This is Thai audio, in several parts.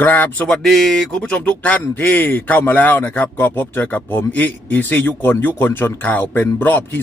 กราบสวัสดีคุณผู้ชมทุกท่านที่เข้ามาแล้วนะครับ ก็พบเจอกับผมอีอีซี่ยุคนยุคนชนข่าวเป็นรอบที่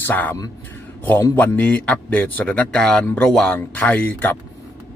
3 ของวันนี้อัปเดตสถานการณ์ระหว่างไทยกับ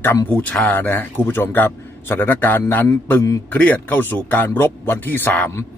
กัมพูชานะฮะคุณผู้ชมครับ สถานการณ์นั้นตึงเครียดเข้าสู่การรบวันที่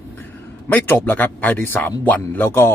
3 ไม่จบแล้วครับภายใน 3 วันแล้วก็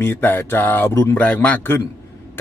มีแต่จะรุนแรงมากขึ้น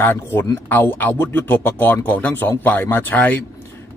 การขนเอาอาวุธยุโทโธปกรณ์ของทั้งสองฝ่ายมาใช้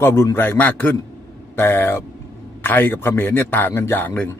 ก็รุนแรงมากขึ้น แต่ ไทยกับเขมรเนี่ยต่างกันอย่างหนึ่ง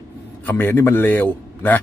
เขมรนี่มันเลวนะ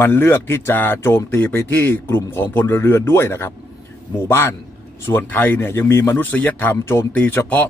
มันเลือกที่จะโจมตีไปที่กลุ่มของพลเรือนด้วยนะครับ หมู่บ้านส่วนไทยเนี่ยยังมีมนุษยธรรมโจมตีเฉพาะ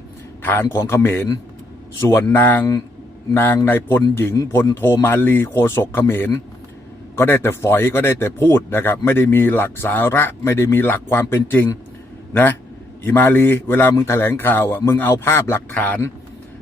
ฐานของเขมร ส่วนนางนางนายพลหญิงพลโทมาลีโคศกเขมร ก็ได้แต่ฝอยก็ได้แต่พูดนะครับ ไม่ได้มีหลักสาระไม่ได้มีหลักความเป็นจริงนะอิมาลีเวลามึงแถลงข่าวอะมึงเอาภาพหลักฐาน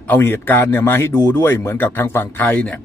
เอาเหตุการณ์เนี่ยมาให้ดูด้วยเหมือนกับทางฝั่งไทยเนี่ย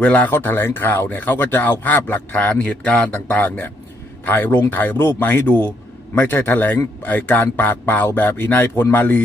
เวลาเขาแถลงข่าวเนี่ยเขาก็จะเอาภาพหลักฐานเหตุการณ์ต่าง ๆ เนี่ย ถ่ายลงถ่ายรูปมาให้ดู ไม่ใช่แถลงไอการปากเปล่าแบบอีนายพลมาลี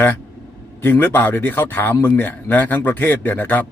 นะจริงหรือเปล่าเดี๋ยวที่เขาถามมึงเนี่ยนะทั้งประเทศเนี่ยนะครับ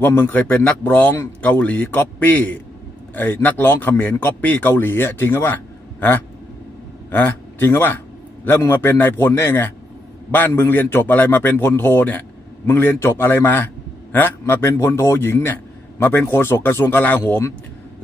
ว่ามึงเคยเป็นนักร้องเกาหลีก๊อปปี้ไอ้นักร้องเขมรก๊อปปี้เกาหลีอะจริงหรือเปล่าฮะฮะจริงหรือเปล่าแล้วมึงมาเป็นนายพลได้ไงบ้านมึงเรียนจบอะไรมาเป็นพลโทเนี่ย มึงเรียนจบอะไรมาฮะมาเป็นพลโทหญิงเนี่ย มาเป็นโฆษกกระทรวงกลาโหม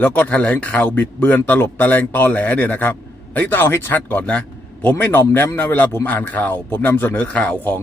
แล้วก็แถลงข่าวบิดเบือนตลบตะแลงตอแหลเนี่ยนะครับอันนี้ต้องเอาให้ชัดก่อนนะ ผมไม่หน่อมแนมนะเวลาผมอ่านข่าว ผมนำเสนอข่าวของ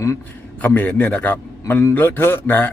เขมรเนี่ยนะครับ มันเลอะเทอะนะฮะ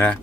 นะ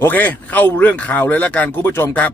โอเค เข้าเรื่องข่าวเลยละกันคุณผู้ชมครับ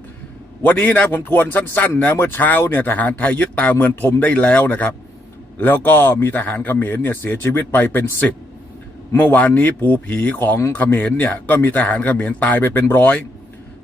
วันนี้นะผมทวนสั้นๆนะเมื่อเช้าเนี่ยทหารไทยยึดตาเมืองทมได้แล้วนะครับ แล้วก็มีทหารเขมรเนี่ยเสียชีวิตไปเป็นสิบ เมื่อวานนี้ภูผีของเขมรเนี่ยก็มีทหารเขมรตายไปเป็นร้อย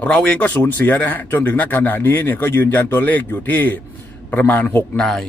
เราเองก็สูญเสียนะฮะจนถึงนักขณะนี้เนี่ยก็ยืนยันตัวเลขอยู่ที่ประมาณ 6 นาย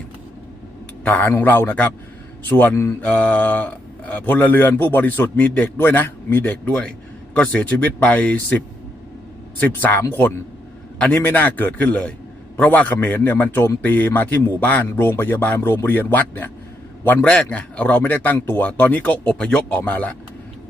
ทหารของเรานะครับ ส่วนเอ่อเอ่อพลเรือนผู้บริสุทธิ์มีเด็กด้วยนะ มีเด็กด้วย ก็เสียชีวิตไป 10 13 คน อันนี้ไม่น่าเกิดขึ้นเลย เพราะว่าเขมรเนี่ยมันโจมตีมาที่หมู่บ้านโรงพยาบาลโรงเรียนวัดเนี่ย วันแรกไงเราไม่ได้ตั้งตัว ตอนนี้ก็อพยพออกมาละ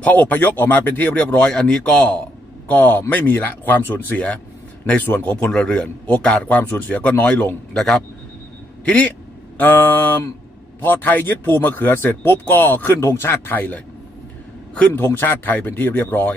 พออพยพออกมาเป็นที่เรียบร้อย อันนี้ก็ก็ไม่มีละความสูญเสียในส่วนของพลเรือน โอกาสความสูญเสียก็น้อยลงนะครับ ทีนี้ออพอไทยยึดภูมะเขือเสร็จปุ๊บก็ขึ้นธงชาติไทยเลย ขึ้นธงชาติไทยเป็นที่เรียบร้อย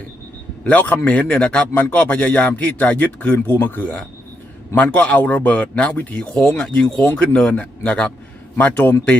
แล้วเขมรเนี่ยนะครับมันก็พยายามที่จะยึดคืนภูมะเขือ มันก็เอาระเบิดนะวิถีโค้งอะยิงโค้งขึ้นเนินนะครับ มาโจมตี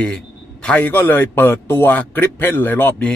ไทยก็เลยเปิดตัวกริปเพนเลยรอบนี้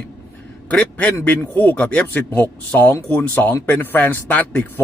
กริปเพนบินคู่กับ F16 2คูณ2เป็นแฟนสตาร์ติกโฟ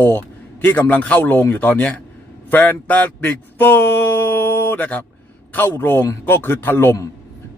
ที่กำลังเข้าโรงอยู่ตอนนี้แฟนตาติกโฟนะครับ เข้าโรงก็คือถล่ม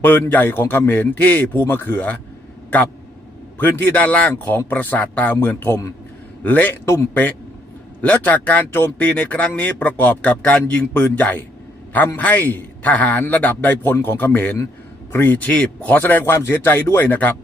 ปืนใหญ่ของเขมรที่ภูมะเขือ กับพื้นที่ด้านล่างของปราสาทตาเมืองทม เละตุ้มเป๊ะ แล้วจากการโจมตีในครั้งนี้ประกอบกับการยิงปืนใหญ่ทำให้ทหารระดับใดพลของเขมร พรีชีพ ขอแสดงความเสียใจด้วยนะครับ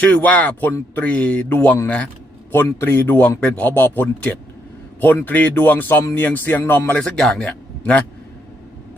ชื่อว่าพลตรีดวงนะพลตรีดวงเป็นผอบอพลเจ็ดพลตรีดวงซอมเนียงเสียงนอมอะไรสักอย่างเนี่ยนะ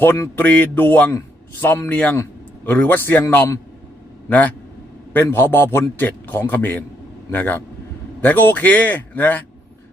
พลตรีดวงซอมเนียง หรือว่าเสียงนอมนะเป็นผอบอพลเจ็ดของเขมรนะครับ แต่ก็โอเคนะ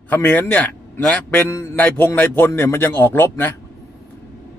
เขมรเนี่ยนะเป็นนายพงนายพลเนี่ยมันยังออกรบนะ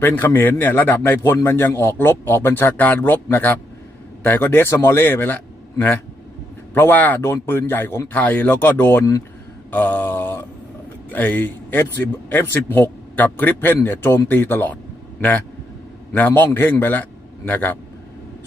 เป็นเขมรเนี่ยระดับนายพลมันยังออกรบออกบัญชาการรบนะครับ แต่ก็เดสมอลเล่ไปแล้วนะเพราะว่าโดนปืนใหญ่ของไทยแล้วก็โดนเอ่อไอเอฟสิบเอฟสิบหกกับกริปเพนเนี่ยโจมตีตลอดนะนะม่องเท่งไปแล้วนะครับ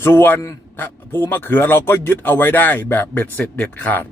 ส่วนภูมะเขือเราก็ยึดเอาไว้ได้แบบเบ็ดเสร็จเด็ดขาด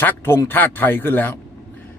ชักธงชาติไทยขึ้นแล้ว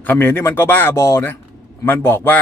เขมรนี่มันก็บ้าบอนะ มันบอกว่า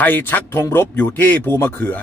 ไทยชักธงรบอยู่ที่ภูมะเขือ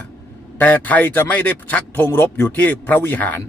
แต่ไทยจะไม่ได้ชักธงรบอยู่ที่พระวิหาร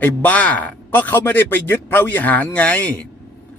ไอ้บ้าก็เขาไม่ได้ไปยึดพระวิหารไง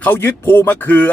เขายึดภูมะเขือ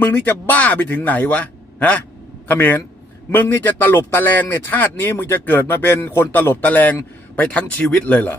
มึงนี่จะบ้าไปถึงไหนวะฮะเขมรมึงนี่จะตลบตะแลงเนี่ยชาตินี้มึงจะเกิดมาเป็นคนตลบตะแลงไปทั้งชีวิตเลยเหรอ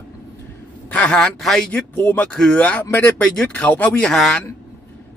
ทหารไทยยึดภูมะเขือ ไม่ได้ไปยึดเขาพระวิหาร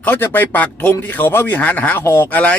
เขาจะไปปักธงที่เขาพระวิหารหาหอกอะไร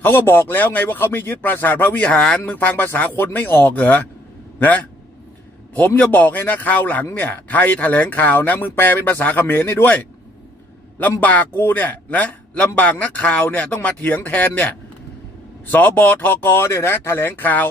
เขาก็บอกแล้วไงว่าเขาไม่ยึดปราสาทพระวิหาร มึงฟังภาษาคนไม่ออกเหรอนะผมจะบอกให้นะข่าวหลังเนี่ย ไทยแถลงข่าวนะ มึงแปลเป็นภาษาเขมรให้ด้วยลำบากกูเนี่ยนะลำบากนักข่าวเนี่ยต้องมาเถียงแทนเนี่ยสอบอทกเนี่ยนะแถลงข่าว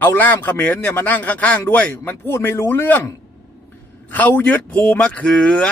เอาล่ามเขมรเนี่ยมานั่งข้าง ๆ ด้วย มันพูดไม่รู้เรื่องเขายึดภูมะเขือ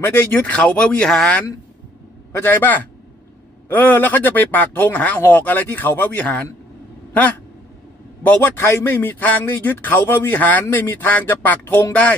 ไม่ได้ยึดเขาพระวิหาร เข้าใจป่ะ เออ แล้วเขาจะไปปากธงหาหอกอะไรที่เขาพระวิหารฮะบอกว่าไทยไม่มีทางได้ยึดเขาพระวิหาร ไม่มีทางจะปักธงได้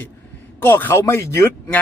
ก็เขาไม่ยึดไง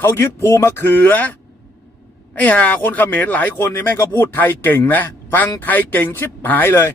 เขายึดภูมะเขือ ไอ้หาคนเขมรหลายคนนี่แม่งก็พูดไทยเก่งนะ ฟังไทยเก่งชิบหายเลย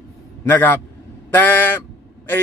นะครับ แต่ไอ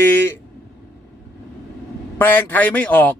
แปลงไทยไม่ออก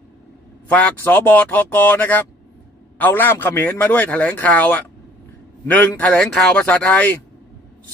ฝากสบทกนะครับ เอาล่ามเขมรมาด้วยแถลงข่าวอะ หนึ่งแถลงข่าวภาษาไทย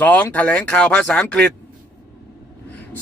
สองแถลงข่าวภาษาอังกฤษ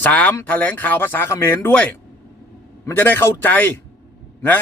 สามแถลงข่าวภาษาเขมรด้วย มันจะได้เข้าใจนะ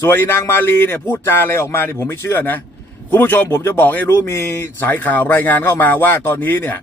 ส่วนอีนางมาลีเนี่ยพูดจาอะไรออกมาเนี่ยผมไม่เชื่อนะคุณผู้ชมผมจะบอกให้รู้มีสายข่าวรายงานเข้ามาว่าตอนนี้เนี่ย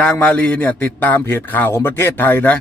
นางมาลีเนี่ยติดตามเพจข่าวของประเทศไทยนะ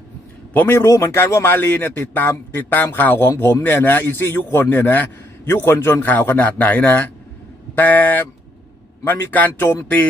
ผมไม่รู้เหมือนกันว่ามาลีเนี่ยติดตามติดตามข่าวของผมเนี่ยนะอีซี่ยุคนเนี่ยนะยุคนจนข่าวขนาดไหนนะ แต่ มันมีการโจมตี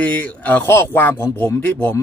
ข้อความของผมที่ผม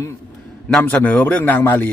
นำเสนอเรื่องนางมาลี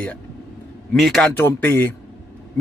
มีการโจมตี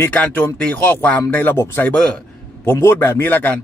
มีการโจมตีข้อความในระบบไซเบอร์ ผมพูดแบบนี้แล้วกัน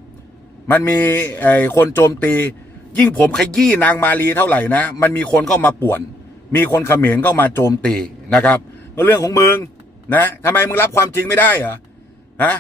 มันมีคนโจมตี ยิ่งผมขยี้นางมาลีเท่าไหร่นะ มันมีคนเข้ามาป่วน มีคนเขมรเข้ามาโจมตีนะครับเรื่องของมึงนะทำไมมึงรับความจริงไม่ได้เหรอฮะ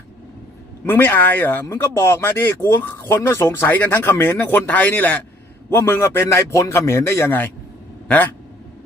มึงไม่อายเหรอมึงก็บอกมาดิกูคนก็สงสัยกันทั้งเขมรทั้งคนไทยนี่แหละ ว่ามึงอะเป็นนายพลเขมรได้ยังไงนะ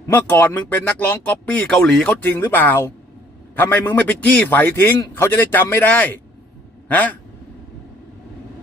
เมื่อก่อนมึงเป็นนักร้องก๊อปปี้เกาหลีเขาจริงหรือเปล่าทำไมมึงไม่ไปจี้ไฝทิ้ง เขาจะได้จำไม่ได้ฮะ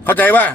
เข้าใจว่า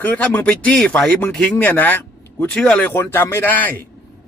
คือถ้ามึงไปจี้ไฝมึงทิ้งเนี่ยนะกูเชื่อเลยคนจำไม่ได้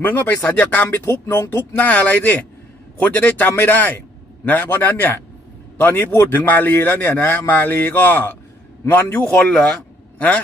มึงก็ไปสัญญกรรมไปทุบนงทุบหน้าอะไรสิคนจะได้จำไม่ได้ นะ เพราะนั้นเนี่ย ตอนนี้พูดถึงมาลีแล้วเนี่ยนะ มาลีก็งอนยุคนเหรอฮะ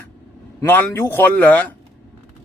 งอนยุคนเหรอ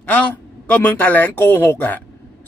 เอ้าก็มึงแถลงโกหกอะ่ะ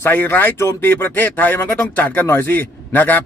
ใส่ร้ายโจมตีประเทศไทยมันก็ต้องจัดกันหน่อยสินะครับ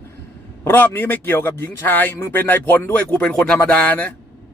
รอบนี้ไม่เกี่ยวกับหญิงชาย มึงเป็นนายพลด้วยกูเป็นคนธรรมดานะ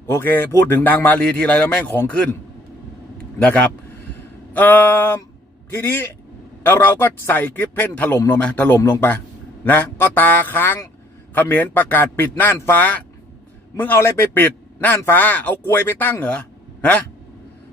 โอเค พูดถึงนางมาลีทีไรแล้วแม่งของขึ้นนะครับเอ่อทีนี้เราก็ใส่คลิปเพ่นถล่มลงไปถล่มลงไปนะก็ตาค้างเขมรประกาศปิดน่านฟ้า มึงเอาอะไรไปปิดน่านฟ้า เอากลวยไปตั้งเหรอฮะ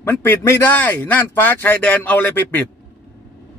มันปิดไม่ได้ น่านฟ้าชายแดนเอาอะไรไปปิด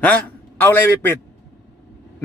ฮะเอาอะไรไปปิด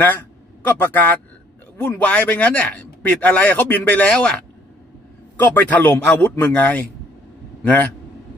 นะ ก็ประกาศวุ่นวายไปงั้นเนี่ยปิดอะไรเขาบินไปแล้วอะ ก็ไปถล่มอาวุธมึงไงนะ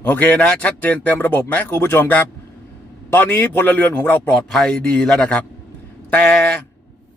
โอเคนะ ชัดเจนเต็มระบบไหมคุณผู้ชมครับ ตอนนี้พลเรือนของเราปลอดภัยดีแล้วนะครับ แต่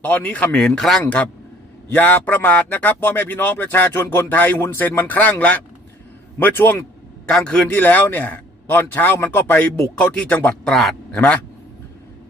ตอนนี้เขมรคลั่งครับ อย่าประมาทนะครับพ่อแม่พี่น้องประชาชนคนไทย หุนเซนมันคลั่งละเมื่อช่วงกลางคืนที่แล้วเนี่ย ตอนเช้ามันก็ไปบุกเข้าที่จังหวัดตราดเห็นไหม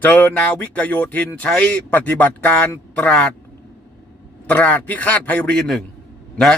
เจอนาวิกโยธินใช้ปฏิบัติการตราดตราดพิฆาตไพรีหนึ่งนะ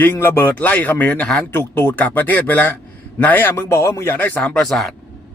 ยิงระเบิดไล่เขมรหางจุกตูดกลับประเทศไปแล้ว ไหนอะมึงบอกว่ามึงอยากได้สามประสาท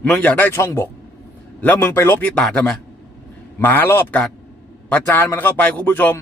มึงอยากได้ช่องบก แล้วมึงไปลบที่ตราดทำไมหมารอบกัด ประจานมันเข้าไปคุณผู้ชม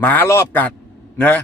หมารอบกัดนะ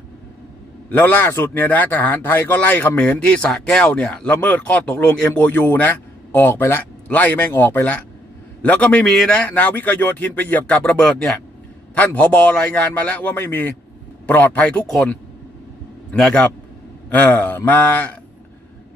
แล้วล่าสุดเนี่ยนะทหารไทยก็ไล่เขมรที่สะแก้วเนี่ยละเมิดข้อตกลง MOU นะออกไปแล้วไล่แม่งออกไปแล้วแล้วก็ไม่มีนะ นาวิกโยธินไปเหยียบกับระเบิดเนี่ย ท่านผบรายงานมาแล้วว่าไม่มีปลอดภัยทุกคนนะครับเออมา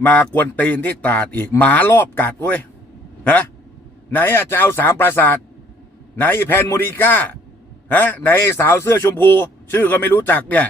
มากวนตีนที่ตาดอีกหมารอบกัดเว้ยนะไหนอะจะเอาสามปราสาท ไหนแพนโมนิก้าฮะไหนสาวเสื้อชมพู ชื่อก็ไม่รู้จักเนี่ย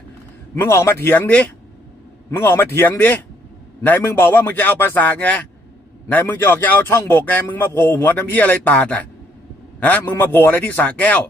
มึงออกมาเถียงดิ มึงออกมาเถียงดิ ไหนมึงบอกว่ามึงจะเอาปราสาทไง ไหนมึงจะออกจะเอาช่องบกไง มึงมาโผล่หัวน้ำเพี้ยอะไรตาดอะ ฮะ มึงมาโผล่อะไรที่สระแก้ว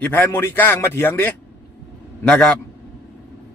อีแพนโมนิก้ามาเถียงดิ นะครับ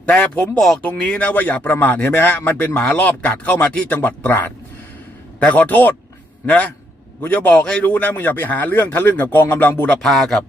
แต่ผมบอกตรงนี้นะว่าอย่าประมาทเห็นไหมฮะ มันเป็นหมารอบกัดเข้ามาที่จังหวัดตราด แต่ขอโทษนะกูจะบอกให้รู้นะมึงอย่าไปหาเรื่องทะลึ่งกับกองกำลังบูรพากับ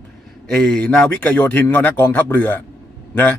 ไอ้นาวิกโยธินเขานะกองทัพเรือนะ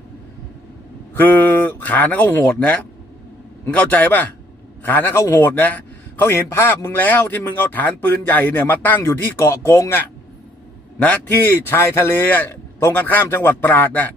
คือขานั้นเขาโหดนะมึงเข้าใจป่ะขานั้นเขาโหดนะเขาเห็นภาพมึงแล้วที่มึงเอาฐานปืนใหญ่เนี่ยมาตั้งอยู่ที่เกาะกงอะนะที่ชายทะเลตรงกันข้ามจังหวัดตราดน่ะ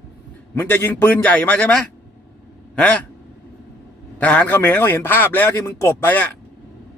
มึงจะยิงปืนใหญ่มาใช่ไหมฮะทหารเขมรเขาเห็นภาพแล้วที่มึงกบไปอะ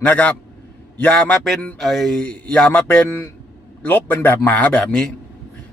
นะครับ อย่ามาเป็นไออย่ามาเป็นลบเป็นแบบหมาแบบนี้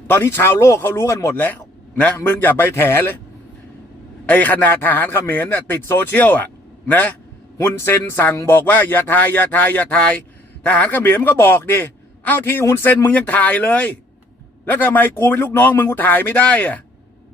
ตอนนี้ชาวโลกเขารู้กันหมดแล้ว นะมึงอย่าไปแถเลย ไอขนาดทหารเขมรเนี่ยติดโซเชียลอะนะฮุนเซนสั่งบอกว่าอย่าถ่ายอย่าถ่ายอย่าถ่ายทหารเขมรมันก็บอกดิเอ้าที่ฮุนเซนมึงยังถ่ายเลย แล้วทำไมกูเป็นลูกน้องมึงกูถ่ายไม่ได้อะ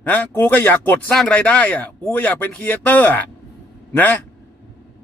นะกูก็อยากกดสร้างไรายได้อะกูก็อยากเป็นครีเอเตอร์อะนะ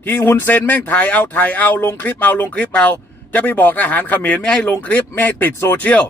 ที่ฮุนเซนแม่งถ่ายเอาถ่ายเอาลงคลิปเอาลงคลิปเอา จะไปบอกทหารเขมรไม่ให้ลงคลิปไม่ให้ติดโซเชียล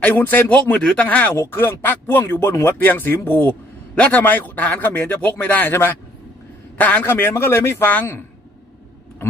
ไอ้ฮุนเซนพกมือถือตั้งห้าหกเครื่องปักพ่วงอยู่บนหัวเตียงสีชมพู แล้วทำไมทหารเขมรจะพกไม่ได้ใช่ไหมทหารเขมรมันก็เลยไม่ฟัง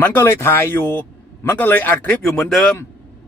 มันก็เลยถ่ายอยู่ มันก็เลยอัดคลิปอยู่เหมือนเดิม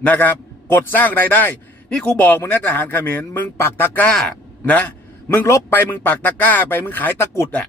นะครับ กดสร้างรายได้ นี่กูบอกมึงนะทหารเขมรมึงปักตะก้านะ มึงลบไปมึงปักตะก้า ไปมึงขายตะกุดอะ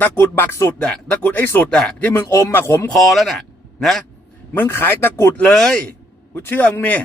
ตะกุดบักสุดอะตะกุดไอ้สุดอะที่มึงอมมาขมคอแล้วน่ะ นะ มึงขายตะกุดเลยกูเชื่อมึงเนี่ย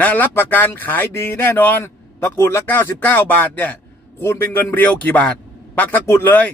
นะรับประกันขายดีแน่นอน ตะกุดละ 99 บาทเนี่ย คูณเป็นเงินเรียวกี่บาท ปักตะกรุดเลย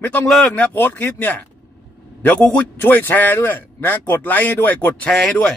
ไม่ต้องเลิกนะ โพสต์คลิปเนี่ย เดี๋ยวกูก็ช่วยแชร์ด้วย นะ กดไลค์ให้ด้วย กดแชร์ให้ด้วย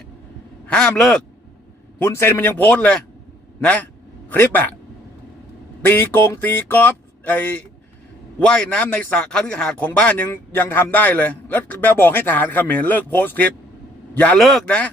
ห้ามเลิกฮุนเซนมันยังโพสต์เลย นะ คลิปอะตีโกงตีกอล์ฟไอ้ว่ายน้ำในสระคฤหาสน์ของบ้านยังยังทำได้เลย แล้วแบบอกให้ทหารเขมรเลิกโพสต์คลิป อย่าเลิกนะ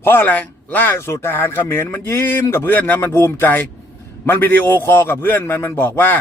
เพราะอะไรล่าสุดทหารเขมรมันยิ้มกับเพื่อนนะมันภูมิใจ มันวิดีโอคอลกับเพื่อนมันมันบอกว่า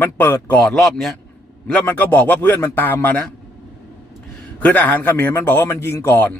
มันเปิดก่อนรอบเนี้ยแล้วมันก็บอกว่าเพื่อนมันตามมานะ คือทหารเขมรมันบอกว่ามันยิงก่อน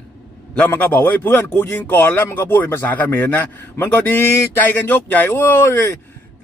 แล้วมันก็บอกว่าเพื่อนกูยิงก่อนแล้วมันก็พูดเป็นภาษาเขมรนะมันก็ดีใจกันยกใหญ่โอ้ย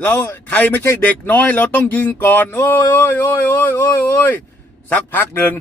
เราไทยไม่ใช่เด็กน้อย เราต้องยิงก่อน โอ้ยโอ้ยโอ้ยโอ้ยโอ้ยโอ้ยสักพักหนึ่ง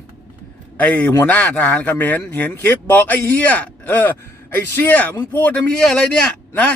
ไอหัวหน้าทหารเขมรเห็นคลิปบอกไอเฮียเออไอเชี่ยมึงพูดทำเฮียอะไรเนี่ยนะ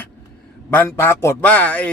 มันปรากฏว่าไอ้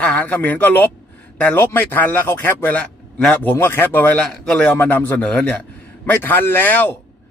ทหารเขมรก็ลบ แต่ลบไม่ทันแล้วเขาแคปไว้แล้วนะผมก็แคปเอาไว้แล้วก็เลยเอามานำเสนอเนี่ย ไม่ทันแล้ว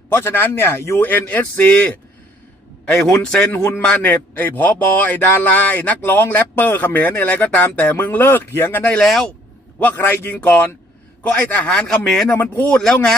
เพราะฉะนั้นเนี่ย UNSC ไอ้ฮุนเซนฮุนมาเน็ตไอ้พอบอไอ้ดาราไอ้นักร้องแรปเปอร์เขมรอะไรก็ตามแต่มึงเลิกเถียงกันได้แล้ว ว่าใครยิงก่อน ก็ไอ้ทหารเขมรน่ะมันพูดแล้วไง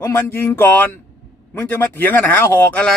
ว่ามันยิงก่อน มึงจะมาเถียงกันหาหอกอะไร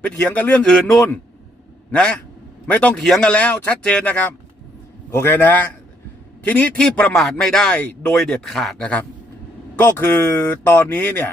ไปเถียงกันเรื่องอื่นนู่นนะ ไม่ต้องเถียงกันแล้วชัดเจนนะครับ โอเคนะ ทีนี้ที่ประมาทไม่ได้โดยเด็ดขาดนะครับ ก็คือตอนนี้เนี่ย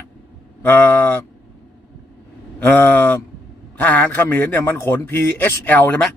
เอ่อเอ่อทหารเขมรเนี่ยมันขน PHL ใช่ไหม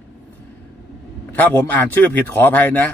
ถ้าผมอ่านชื่อผิดขออภัยนะ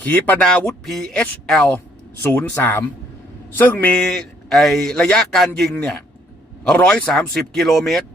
ขีปนาวุธ PHL 03 ซึ่งมีไอระยะการยิงเนี่ย 130 กิโลเมตร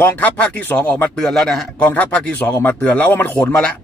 กองทัพภาคที่สองออกมาเตือนแล้วนะฮะกองทัพภาคที่สองออกมาเตือนแล้วว่ามันขนมาแล้ว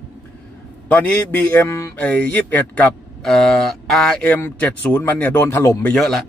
ตอนนี้ BM ไอยี่สิบเอ็ดกับเอ่อ RM เจ็ดศูนย์มันเนี่ยโดนถล่มไปเยอะแล้ว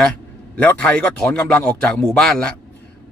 นะแล้วไทยก็ถอนกำลังออกจากหมู่บ้านแล้ว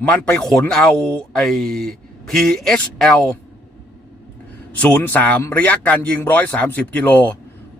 มันไปขนเอาไอ้ PHL 03 ระยะการยิง 130 กิโล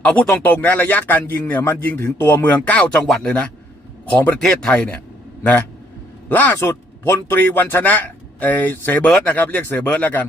เอาพูดตรงๆนะระยะการยิงเนี่ยมันยิงถึงตัวเมือง 9 จังหวัดเลยนะ ของประเทศไทยเนี่ยนะล่าสุดพลตรีวันชนะ ไอ้เสเบิร์ตนะครับ เรียกเสเบิร์ตแล้วกัน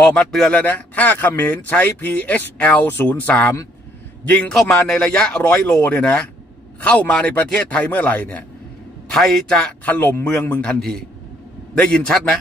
ออกมาเตือนแล้วนะ ถ้าเขมรใช้ PHL 03ยิงเข้ามาในระยะร้อยโลเนี่ยนะ เข้ามาในประเทศไทยเมื่อไหร่เนี่ย ไทยจะถล่มเมืองมึงทันที ได้ยินชัดไหม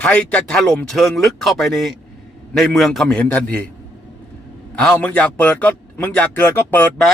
ไทยจะถล่มเชิงลึกเข้าไปในในเมืองเขมรทันทีเอามึงอยากเปิดก็มึงอยากเกิดก็เปิดไหม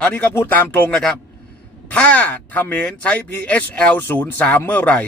อันนี้ก็พูดตามตรงนะครับ ถ้าเขมรใช้ PHL 03เมื่อไหร่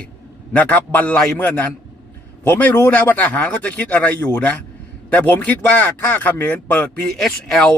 นะครับบันไลเมื่อนั้น ผมไม่รู้นะว่าทหารเขาจะคิดอะไรอยู่นะ แต่ผมคิดว่าถ้าเขมรเปิด PHL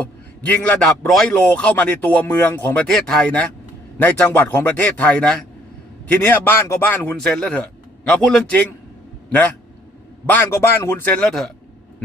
ยิงระดับร้อยโลเข้ามาในตัวเมืองของประเทศไทยนะ ในจังหวัดของประเทศไทยนะ ทีนี้บ้านก็บ้านฮุนเซนแล้วเถอะเอาพูดเรื่องจริงนะบ้านก็บ้านฮุนเซนแล้วเถอะ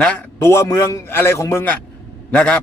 นะ ตัวเมืองอะไรของมึงอะนะครับ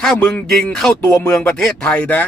ถ้ามึงยิงเข้าตัวเมืองประเทศไทยนะ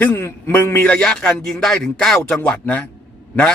ซึ่งมึงมีระยะการยิงได้ถึงเก้าจังหวัดนะนะ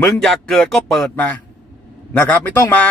มึงอยากเกิดก็เปิดมานะครับ ไม่ต้องมา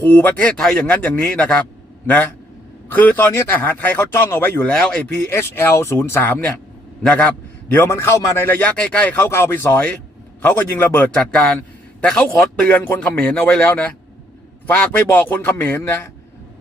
ขู่ประเทศไทยอย่างนั้นอย่างนี้นะครับนะคือตอนนี้ทหารไทยเขาจ้องเอาไว้อยู่แล้วไอ้ PHL 03เนี่ยนะครับ เดี๋ยวมันเข้ามาในระยะใกล้ๆเขาก็เอาไปสอยเขาก็ยิงระเบิดจัดการ แต่เขาขอเตือนคนเขมรเอาไว้แล้วนะ ฝากไปบอกคนเขมรนะ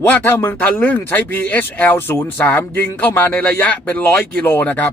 ว่าถ้ามึงทะลึ่งใช้ PHL 03ยิงเข้ามาในระยะเป็นร้อยกิโลนะครับ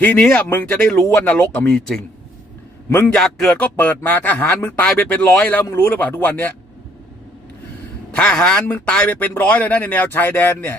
ทีนี้มึงจะได้รู้ว่านรกมีจริง มึงอยากเกิดก็เปิดมาทหารมึงตายไปเป็นร้อยแล้วมึงรู้หรือเปล่าทุกวันเนี้ยทหารมึงตายไปเป็นร้อยเลยนะในแนวชายแดนเนี่ย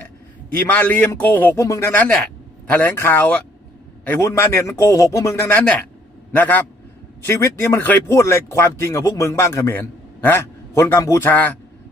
อีมาเรียมโกหกพวกมึงทั้งนั้นเนี่ยแถลงข่าวอะไอฮุนมาเนี่ยมันโกหกพวกมึงทั้งนั้นเนี่ยนะครับ ชีวิตนี้มันเคยพูดอะไรความจริงกับพวกมึงบ้างเขมรนะคนกัมพูชา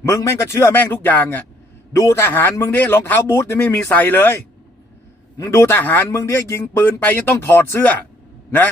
มึงแม่งก็เชื่อแม่งทุกอย่างอะดูทหารมึงเนี่ยรองเท้าบูทนี่ไม่มีใส่เลย มึงดูทหารมึงเนี่ยยิงปืนไปยังต้องถอดเสื้อนะ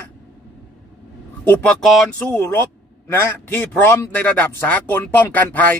อุปกรณ์สู้รบนะ ที่พร้อมในระดับสากลป้องกันภัย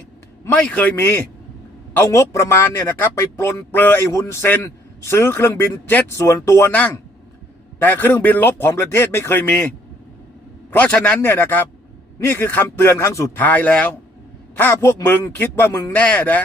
ไม่เคยมี เอางบประมาณเนี่ยนะครับ ไปปลนเปลือไอ้ฮุนเซน ซื้อเครื่องบินเจ็ตส่วนตัวนั่ง แต่เครื่องบินลบของประเทศไม่เคยมี เพราะฉะนั้นเนี่ยนะครับ นี่คือคำเตือนครั้งสุดท้ายแล้ว ถ้าพวกมึงคิดว่ามึงแน่นะ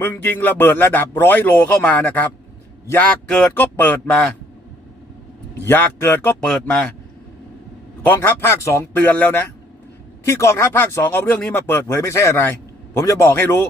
มึงยิงระเบิดระดับร้อยโลเข้ามานะครับ อยากเกิดก็เปิดมา อยากเกิดก็เปิดมา กองทัพภาคสองเตือนแล้วนะ ที่กองทัพภาคสองเอาเรื่องนี้มาเปิดเผยไม่ใช่อะไร ผมจะบอกให้รู้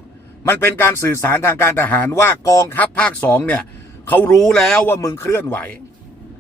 มันเป็นการสื่อสารทางการทหารว่ากองทัพภาคสองเนี่ยเขารู้แล้วว่ามึงเคลื่อนไหว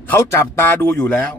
เขาจับตาดูอยู่แล้ว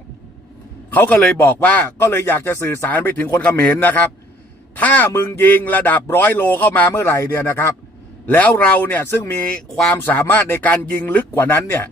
เขาก็เลยบอกว่าก็เลยอยากจะสื่อสารไปถึงคนเขมรนะครับ ถ้ามึงยิงระดับร้อยโลเข้ามาเมื่อไหร่เนี่ยนะครับ แล้วเราเนี่ยซึ่งมีความสามารถในการยิงลึกกว่านั้นเนี่ย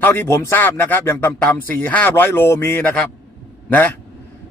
เท่าที่ผมทราบนะครับ อย่างต่ำๆสี่ห้าร้อยโลมีนะครับ นะ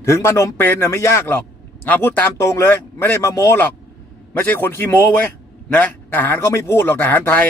ถึงพนมเปญเนี่ยไม่ยากหรอกเอาพูดตามตรงเลย ไม่ได้มาโม้หรอก ไม่ใช่คนขี้โม้เว้ยนะทหารเขาไม่พูดหรอกทหารไทย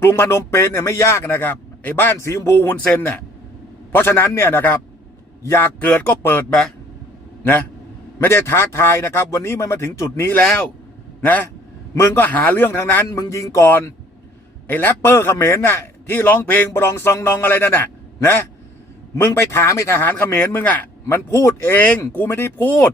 กรุงพนมเปญเนี่ยไม่ยากนะครับไอ้บ้านสีชมพูฮุนเซนเนี่ยเพราะฉะนั้นเนี่ยนะครับ อยากเกิดก็เปิดไปนะไม่ได้ท้าทายนะครับ วันนี้มันมาถึงจุดนี้แล้ว นะมึงก็หาเรื่องทางนั้น มึงยิงก่อน ไอ้แรปเปอร์เขมรน่ะที่ร้องเพลงบรองซองนองอะไรนั่นน่ะนะ มึงไปถามไอ้ทหารเขมรมึงอะ มันพูดเอง กูไม่ได้พูด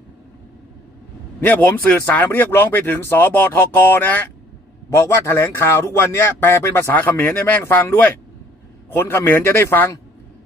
เนี่ยผมสื่อสารเรียกร้องไปถึงสบทกนะฮะบอกว่าแถลงข่าวทุกวันเนี้ยแปลเป็นภาษาเขมรให้แม่งฟังด้วย คนเขมรจะได้ฟัง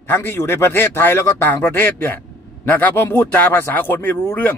ทั้งที่อยู่ในประเทศไทยแล้วก็ต่างประเทศเนี่ยนะครับเพราะพูดจาภาษาคนไม่รู้เรื่อง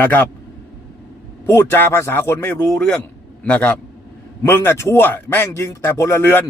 นะครับ พูดจาภาษาคนไม่รู้เรื่องนะครับ มึงอะชั่ว แม่งยิงแต่พลเรือน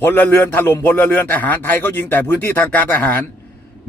พลเรือนถล่มพลเรือนทหารไทยก็ยิงแต่พื้นที่ทางการทหาร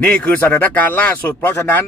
นี่คือสถานการณ์ล่าสุด เพราะฉะนั้น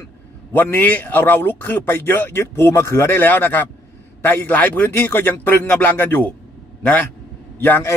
วันนี้เราลุกคืบไปเยอะยึดภูมะเขือได้แล้วนะครับ แต่อีกหลายพื้นที่ก็ยังตรึงกำลังกันอยู่นะอย่างไอ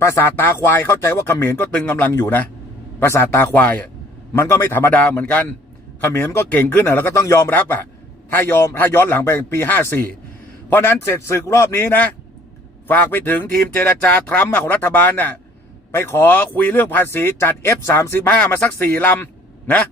ปราสาทตาควายเข้าใจว่าเขมรก็ตรึงกำลังอยู่นะปราสาทตาควายมันก็ไม่ธรรมดาเหมือนกันเขมรก็เก่งขึ้นอะแล้วก็ต้องยอมรับอะถ้ายอมถ้าย้อนหลังไปปีห้าสี่เพราะนั้นเสร็จศึกรอบนี้นะ ฝากไปถึงทีมเจรจาทรัมป์ของรัฐบาลน่ะไปขอคุยเรื่องภาษีจัด F35 มาสักสี่ลำนะ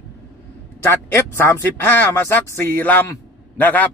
จัด F35 มาสักสี่ลำนะครับ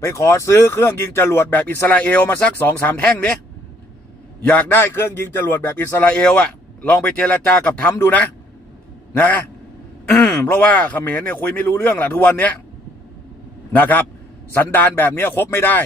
ไปขอซื้อเครื่องยิงจรวดแบบอิสราเอลมาสักสองสามแท่งเนี่ยอยากได้เครื่องยิงจรวดแบบอิสราเอลอะลองไปเจรจากับทรัมป์ดูนะ นะเพราะว่าเขมรเนี่ยคุยไม่รู้เรื่องแหละทุกวันเนี้ยนะครับ สันดานแบบนี้คบไม่ได้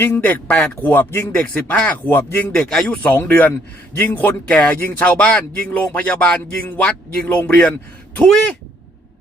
ยิงเด็กแปดขวบ ยิงเด็กสิบห้าขวบ ยิงเด็กอายุสองเดือน ยิงคนแก่ ยิงชาวบ้าน ยิงโรงพยาบาล ยิงวัด ยิงโรงเรียน ทุย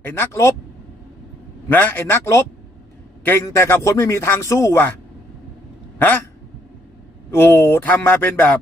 ไอ้นักรบนะไอ้นักรบเก่งแต่กับคนไม่มีทางสู้ว่ะฮะโอ้ทำมาเป็นแบบ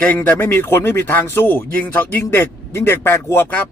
เก่งแต่ไม่มีคนไม่มีทางสู้ ยิงชาวยิงเด็ก ยิงเด็กแปดขวบครับ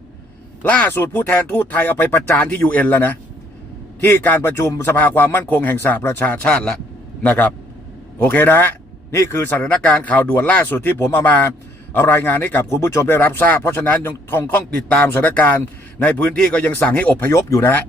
ล่าสุดผู้แทนทูตไทยเอาไปประจานที่ยูเอ็นแล้วนะ ที่การประชุมสภาความมั่นคงแห่งสหประชาชาติแล้ว นะครับ โอเคนะ นี่คือสถานการณ์ข่าวด่วนล่าสุดที่ผมเอามารายงานให้กับคุณผู้ชมได้รับทราบ เพราะฉะนั้นยังคงต้องติดตามสถานการณ์ในพื้นที่ก็ยังสั่งให้อพยพอยู่นะฮะ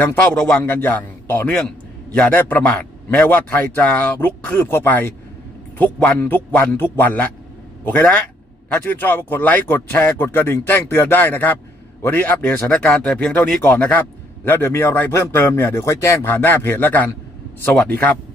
ยังเฝ้าระวังกันอย่างต่อเนื่อง อย่าได้ประมาท แม้ว่าไทยจะรุกคืบเข้าไป ทุกวันทุกวันทุกวันละโอเคนะ ถ้าชื่นชอบกดไลค์กดแชร์กดกระดิ่งแจ้งเตือนได้นะครับ วันนี้อัปเดตสถานการณ์แต่เพียงเท่านี้ก่อนนะครับ แล้วเดี๋ยวมีอะไรเพิ่มเติมเนี่ยเดี๋ยวค่อยแจ้งผ่านหน้าเพจแล้วกัน สวัสดีครับ